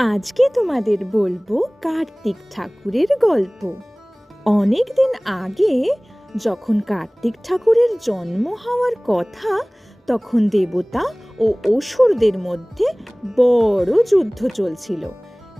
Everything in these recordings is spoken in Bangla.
আজকে তোমাদের বলব কার্তিক ঠাকুরের গল্প। অনেক দিন আগে যখন কার্তিক ঠাকুরের জন্ম হওয়ার কথা, তখন দেবতা ও অসুরদের মধ্যে বড় যুদ্ধ চলছিল।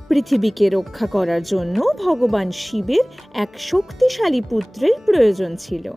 পৃথিবীকে রক্ষা করার জন্য ভগবান শিবের এক শক্তিশালী পুত্রের প্রয়োজন ছিল।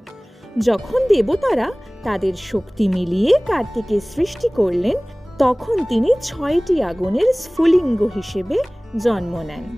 যখন দেবতারা তাদের শক্তি মিলিয়ে কার্তিকের সৃষ্টি করলেন তখন তিনি ছয়টি আগুনের স্ফুলিঙ্গ হিসেবে জন্ম নেন।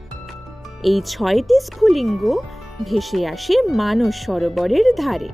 এই ছয়টি স্ফুলিঙ্গ ভেসে আসে মানস সরোবরের ধারে।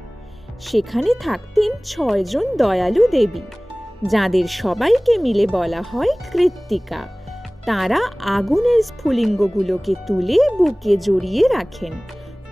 সেখানে থাকতেন ছয়জন দয়ালু দেবী, যাদের সবাইকে মিলে বলা হয় কৃত্তিকা। তারা আগুনের স্ফুলিঙ্গগুলোকে তুলে বুকে জড়িয়ে রাখেন।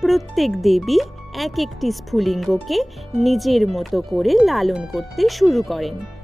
প্রত্যেক দেবী এক একটি স্ফুলিঙ্গকে নিজের মতো করে লালন করতে শুরু করেন।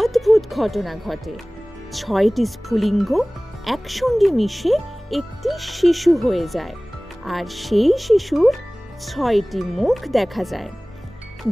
অদ্ভুত ঘটনা ঘটে। ছয়টি স্ফুলিঙ্গ একসঙ্গে মিশে একটি শিশু হয়ে যায়, আর সেই শিশুর ছয়টি মুখ দেখা যায়।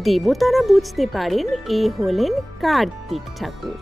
দেবতারা বুঝতে পারেন এ হলেন কার্তিক ঠাকুর,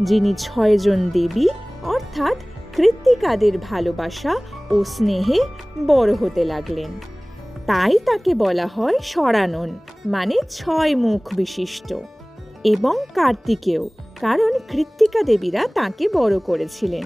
যিনি ছয়জন দেবী, অর্থাৎ কৃত্তিকাদের ভালোবাসা ও স্নেহে বড় হতে লাগলেন। তাই তাকে বলা হয় সরানন মানে ছয় মুখ বিশিষ্ট। এবং কার্তিকেও, কারণ কৃত্তিকা দেবীরা তাকে বড় করেছিলেন।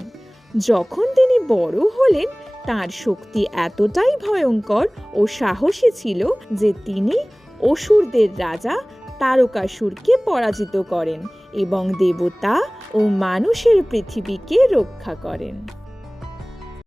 যখন তিনি বড় হলেন, তার শক্তি এতটাই ভয়ঙ্কর ও সাহসী ছিল যে তিনি অসুরদের রাজা তারকাসুরকে পরাজিত করেন এবং দেবতা ও মানুষের পৃথিবীকে রক্ষা করেন।